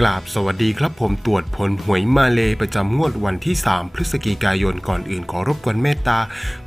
กราบสวัสดีครับผมตรวจผลหวยมาเลประจำงวดวันที่ 3 พฤศจิกายนก่อนอื่นขอรบกวนเมตตา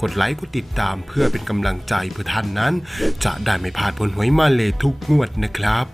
กดไลค์กดติดตามเพื่อเป็นกำลังใจเพื่อท่านนั้น จะได้ไม่พลาดผลหวยมาเลทุกงวดนะครับ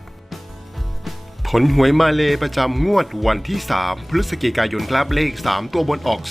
ผลหวยมาเลประจำงวดวันที่ 3 พฤศจิกายนครับเลข 3 ตัวบนออก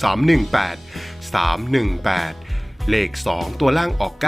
318 318 เลข 2 ตัวล่างออก 94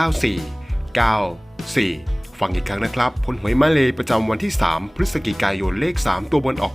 94 ฟังอีกครั้งนะครับผลหวยมาเลประจำวันที่ 3 พฤศจิกายนเลข 3 ตัวบนออก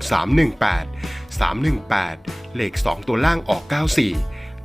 318 318 เลข 2 ตัวล่างออก 94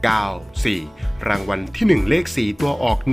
94 รางวัลที่ 1 เลข 4 ตัวออก 1318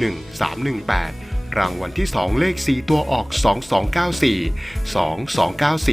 1318 รางวัลที่ 2 เลข 4 ตัวออก 2294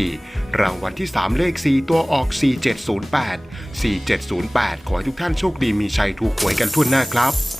2294 รางวัลที่ 3 เลข 4 ตัวออก 4708 4708 ขอให้ทุกท่านโชคดีมีชัยถูกหวยกันทั่วหน้าครับ